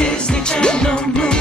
Disney Channel movie.